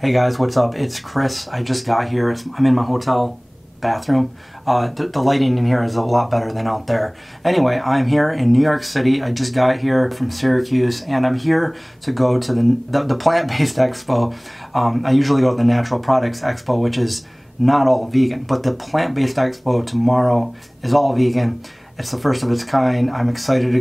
Hey guys, what's up? It's Chris. I just got here. It's, I'm in my hotel bathroom. Uh, the, the, lighting in here is a lot better than out there. Anyway, I'm here in New York City. I just got here from Syracuse and I'm here to go to the, the, the plant-based expo. Um, I usually go to the Natural Products Expo, which is not all vegan, but the plant-based expo tomorrow is all vegan. It's the first of its kind. I'm excited to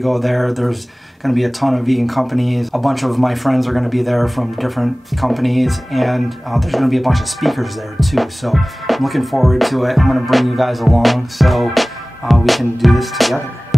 go there. There's going to be a ton of vegan companies. A bunch of my friends are going to be there from different companies, and uh, there's going to be a bunch of speakers there too. So I'm looking forward to it. I'm going to bring you guys along so uh, we can do this together.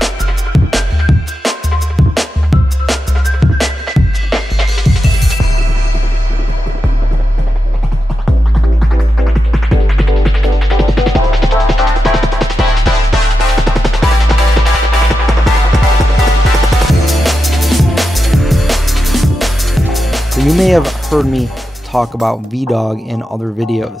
May have heard me talk about VDog in other videos.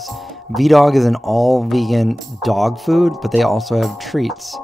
VDog is an all vegan dog food, but they also have treats.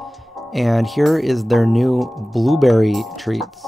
And here is their new blueberry treats.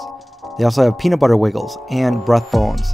They also have peanut butter wiggles and breath bones.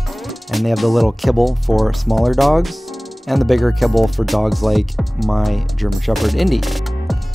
And they have the little kibble for smaller dogs and the bigger kibble for dogs like my German Shepherd Indy.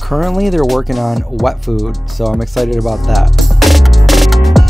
Currently, they're working on wet food, so I'm excited about that.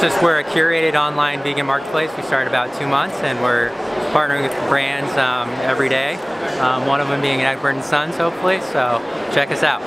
Just we're a curated online vegan marketplace. We started about two months and we're partnering with brands um, every day. Um, one of them being Edward & Sons, hopefully, so check us out.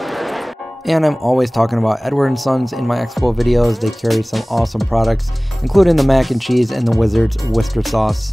And I'm always talking about Edward & Sons in my expo videos. They carry some awesome products, including the mac and cheese and the Wizards Worcester sauce.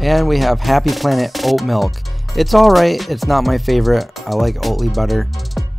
And we have Happy Planet oat milk. It's alright, it's not my favorite. I like Oatly better.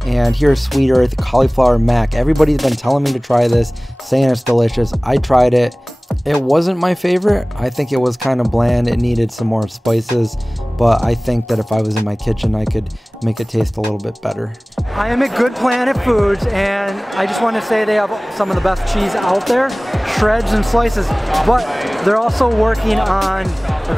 And here's Sweet Earth Cauliflower Mac. Everybody's been telling me to try this, saying it's delicious. I tried it. It wasn't my favorite. I think it was kind of bland. It needed some more spices, but I think that if I was in my kitchen, I could make it taste a little bit better. I am at Good Planet Foods, and I just want to say they have some of the best cheese out there, shreds and slices, but they're also working on a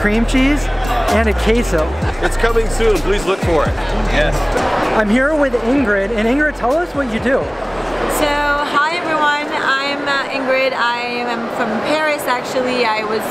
cream cheese and a queso. It's coming soon. Please look for it. Yes. I'm here with Ingrid, and Ingrid, tell us what you do. So, hi everyone. I'm uh, Ingrid. I am from Paris. Actually, I was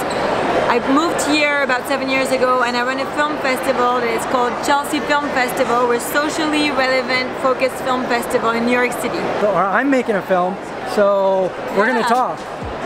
I moved here about seven years ago, and I run a film festival that is called Chelsea Film Festival. We're socially relevant, focused film festival in New York City. So uh, I'm making a film, so we're yeah. gonna talk.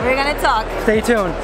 We're gonna talk. Stay tuned.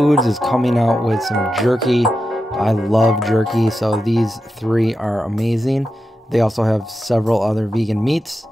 Foods is coming out with some jerky. I love jerky, so these three are amazing. They also have several other vegan meats,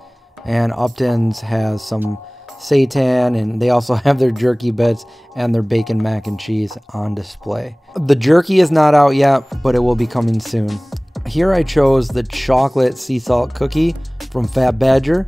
and Upton's has some seitan, and they also have their jerky bits and their bacon mac and cheese on display. The jerky is not out yet, but it will be coming soon. Here I chose the chocolate sea salt cookie from Fat Badger.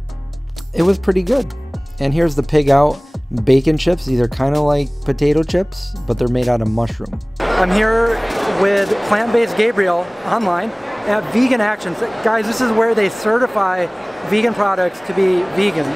It was pretty good. And here's the pig out bacon chips. These are kind of like potato chips, but they're made out of mushroom. I'm here with Plant-Based Gabriel online at Vegan Actions. Guys, this is where they certify vegan products to be vegan.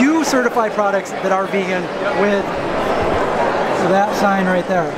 You certify products that are vegan with that sign right there.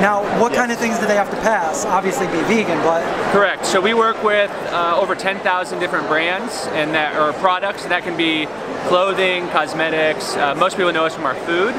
Now, what yes. kind of things do they have to pass? Obviously, be vegan, but correct. So we work with uh, over 10,000 different brands and that or products, that can be clothing, cosmetics. Uh, most people know us from our food,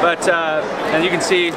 but uh, and you can see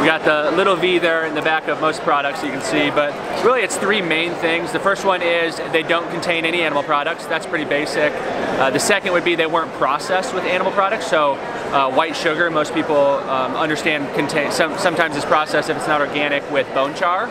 We got the little V there in the back of most products you can see, but really it's three main things. The first one is they don't contain any animal products. That's pretty basic. Uh, the second would be they weren't processed with animal products. So uh, white sugar, most people um, understand contain, some, sometimes it's processed if it's not organic with bone char.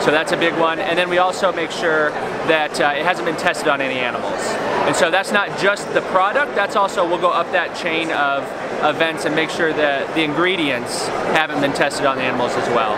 So that's a big one. And then we also make sure that uh, it hasn't been tested on any animals. And so that's not just the product, that's also, we'll go up that chain of events and make sure that the ingredients haven't been tested on animals as well.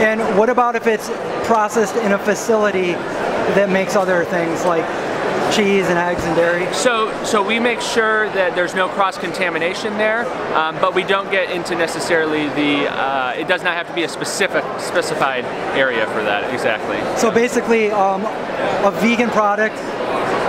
And what about if it's processed in a facility that makes other things like cheese and eggs and dairy? So, so we make sure that there's no cross-contamination there, um, but we don't get into necessarily the, uh, it does not have to be a specific, specified area for that, exactly. So basically, um, a vegan product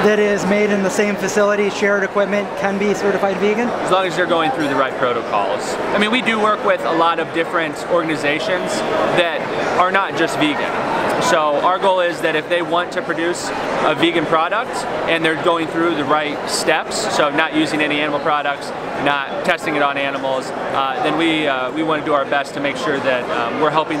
that is made in the same facility, shared equipment, can be certified vegan? As long as they're going through the right protocols. I mean, we do work with a lot of different organizations that are not just vegan. So our goal is that if they want to produce a vegan product and they're going through the right steps, so not using any animal products, not testing it on animals, uh, then we, uh, we want to do our best to make sure that um, we're helping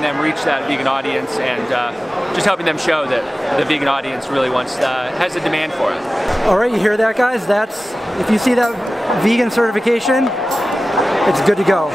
them reach that vegan audience and uh, just helping them show that the vegan audience really wants, uh, has a demand for it. All right, you hear that guys? That's, if you see that vegan certification, it's good to go.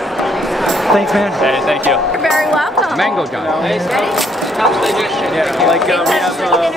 Thanks, man. Hey, thank you. You're very welcome. Mango John. Ready? Yeah, like uh, we have uh,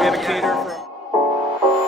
we have a caterer. for-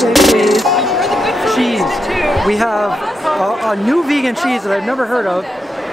cheese. Cheese. We have a, a new vegan cheese that I've never heard of.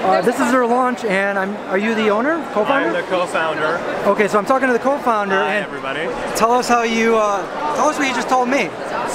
Uh, this is their launch, and I'm. Are you the owner, co-founder? I'm the co-founder. Okay, so I'm talking to the co-founder, Hi, and everybody. tell us how you. Uh, tell us what you just told me.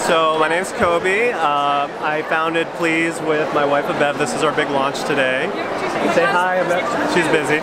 So my name's Kobe. Uh, I founded Pleese with my wife Abev. This is our big launch today. Say hi, Abev. She's busy.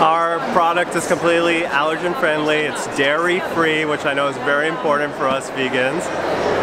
Our product is completely allergen friendly. It's dairy free, which I know is very important for us vegans.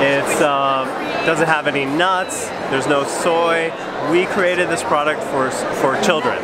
It um, doesn't have any nuts. There's no soy. We created this product for for children.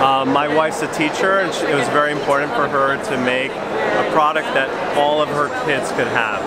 Um, my wife's a teacher, and she, it was very important for her to make a product that all of her kids could have.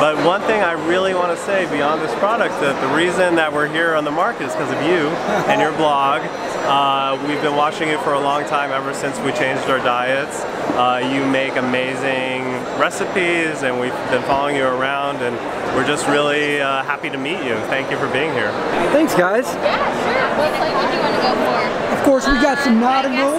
But one thing I really want to say beyond this product, that the reason that we're here on the market is because of you and your blog. Uh, we've been watching you for a long time, ever since we changed our diets. Uh, you make amazing recipes, and we've been following you around, and we're just really uh, happy to meet you. Thank you for being here. Thanks, guys. Yeah, sure. What flavor do you want to go for? Of course, we got some Notting Roll.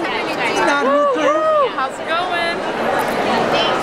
Notting Roll crew. How's it going?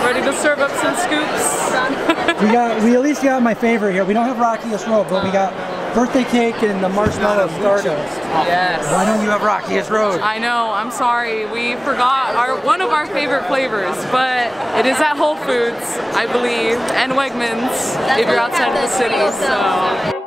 Ready to serve up some scoops? We got. We at least got my favorite here. We don't have Rockiest Road, but we got birthday cake and the marshmallow stardust. Yes. Why don't you have Rockiest Road? I know, I'm sorry. We forgot our one of our favorite flavors, but it is at Whole Foods, I believe, and Wegmans if you're outside of the city. So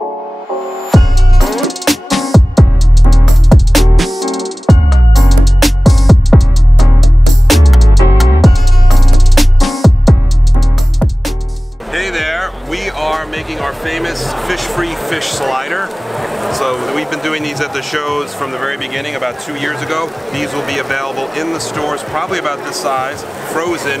shows from the very beginning, about two years ago. These will be available in the stores, probably about this size, frozen,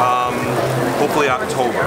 um, hopefully October.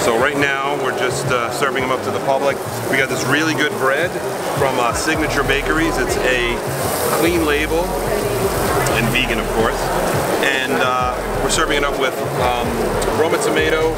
So right now we're just uh, serving them up to the public. We got this really good bread from uh, Signature Bakeries. It's a clean label and vegan, of course. And uh, we're serving it up with um, Roma tomato,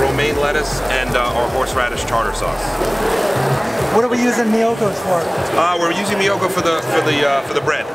romaine lettuce, and uh, our horseradish tartar sauce. What are we using Miyoko's for? Uh, we're using Miyoko for the for the uh, for the bread.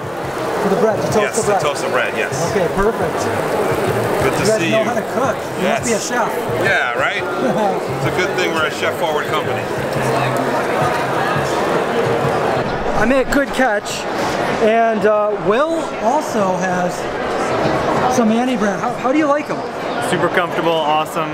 For the bread, to toast yes, the bread. to toast the bread. Yes. Okay, perfect. Good to see You guys see know you. how to cook. You must be a chef. Yeah, right. it's a good thing we're a chef-forward company. I made a Good Catch, and uh, Will also has some ANIBrand. How, how do you like them? Super comfortable, awesome.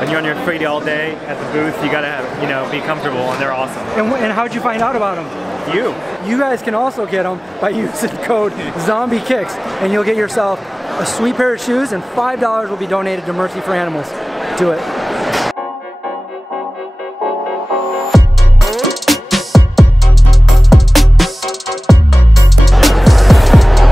When you're on your feet all day at the booth, you gotta have, you know, be comfortable, and they're awesome. And, and how'd you find out about them? You. You guys can also get them by using code Zombie Kicks, and you'll get yourself a sweet pair of shoes, and five dollars will be donated to Mercy for Animals. Do it.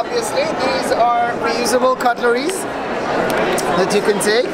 Obviously. These are reusable cutleries that you can take.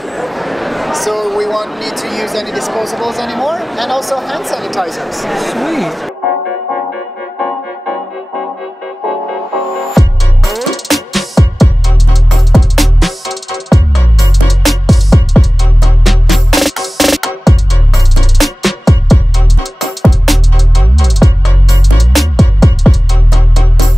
So we won't need to use any disposables anymore. And also hand sanitizers. Sweet.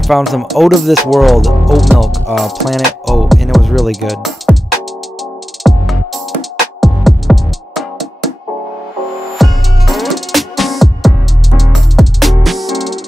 I found some Oat of This World oat milk, uh, Planet Oat, and it was really good.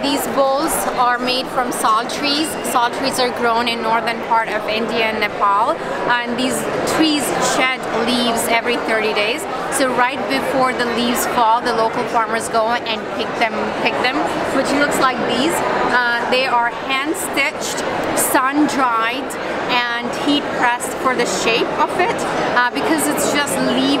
These bowls are made from sal trees. Sal trees are grown in northern part of India and Nepal, and these trees shed leaves every 30 days. So right before the leaves fall, the local farmers go and pick them, pick them, which looks like these. Uh, they are hand stitched, sun dried, and heat pressed for the shape of it uh, because it's just leaf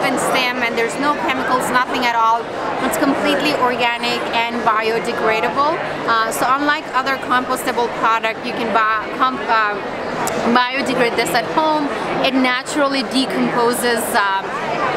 and stem and there's no chemicals, nothing at all. It's completely organic and biodegradable. Uh, so unlike other compostable product, you can buy uh, biodegrade this at home. It naturally decomposes um,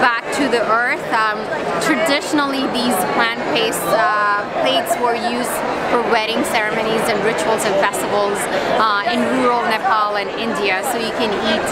back to the earth. Um, traditionally, these plant-based uh, plates were used for wedding ceremonies and rituals and festivals uh, in rural Nepal and India. So you can eat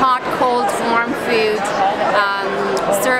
hot, cold, warm food, um,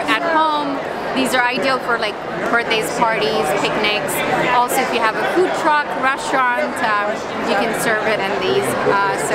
at home. These are ideal for like birthdays, parties, picnics. Also, if you have a food truck, restaurant, um, you can serve it in these. Uh, so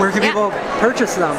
Where can yeah. people purchase them?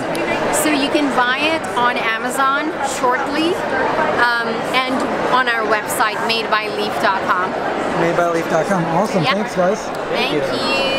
So you can buy it on Amazon shortly um, and on our website madebyleaf.com. Madebyleaf.com. Awesome. Yeah. Thanks, guys. Thank you.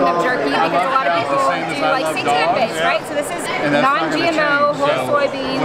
Non-gluten version of jerky because a lot of people do like seitan based, right? So this is non-GMO, whole soybeans,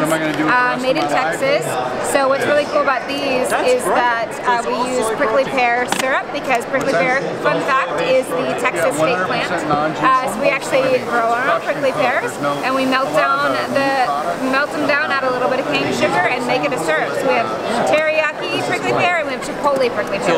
uh, made in Texas. So what's really cool about these is that uh, we use prickly pear syrup because prickly pear, fun fact, is the Texas state plant. Uh, so we actually grow our own prickly pears and we melt down the melt them down, add a little bit of cane sugar, and make it a syrup. So we have teriyaki prickly pear and we have chipotle prickly pear.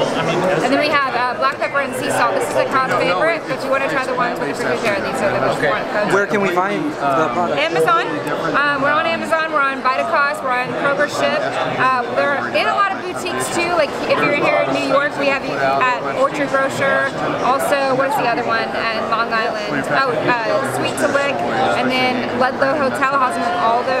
And then we have uh, black pepper and sea salt. This is a crowd favorite, but you want to try the ones with the prickly pear. These are the most important. Where can we find the product? Amazon. Um, we're on Amazon. We're on Vitacost. We're on Kroger Ship. Uh, they're in a lot of boutiques too. Like if you're here in New York, we have you at Orchard Grocer. Also, what is the other one? And Long Island. Oh, uh, Sweet to Lick. And then Ludlow Hotel has them in all the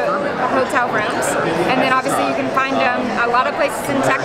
hotel rooms. And then obviously you can find them a lot of places in Texas.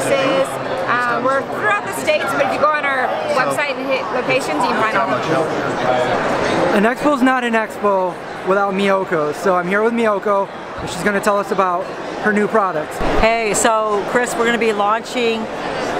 Uh, we're throughout the states, but if you go on our website and hit locations, you can find all of them. An expo's not an expo without Miyoko. So I'm here with Miyoko, and she's going to tell us about her new products. Hey, so Chris, we're going to be launching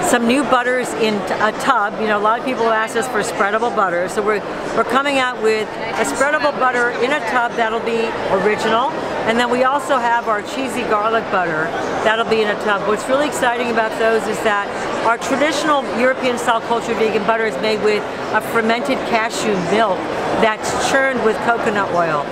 some new butters in a tub. You know, a lot of people have asked us for spreadable butter, so we're we're coming out with a spreadable butter in a tub that'll be original, and then we also have our cheesy garlic butter that'll be in a tub. What's really exciting about those is that our traditional European-style cultured vegan butter is made with a fermented cashew milk that's churned with coconut oil.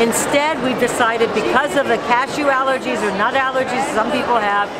Instead, we've decided because of the cashew allergies or nut allergies some people have,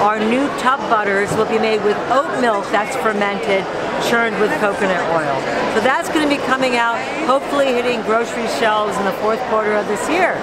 our new tub butters will be made with oat milk that's fermented, churned with coconut oil. So that's going to be coming out, hopefully hitting grocery shelves in the fourth quarter of this year.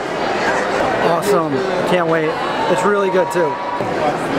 Awesome. Can't wait. It's really good too.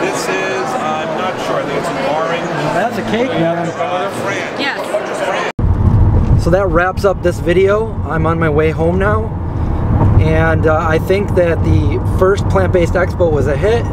This is, I'm not sure, I think it's an orange. That's a cake, man. Yes. So that wraps up this video. I'm on my way home now. And uh, I think that the first plant-based expo was a hit.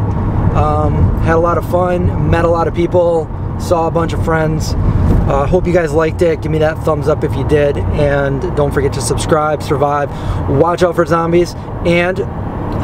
Um, had a lot of fun, met a lot of people, saw a bunch of friends. Uh, hope you guys liked it. Give me that thumbs up if you did. And don't forget to subscribe, survive, watch out for zombies, and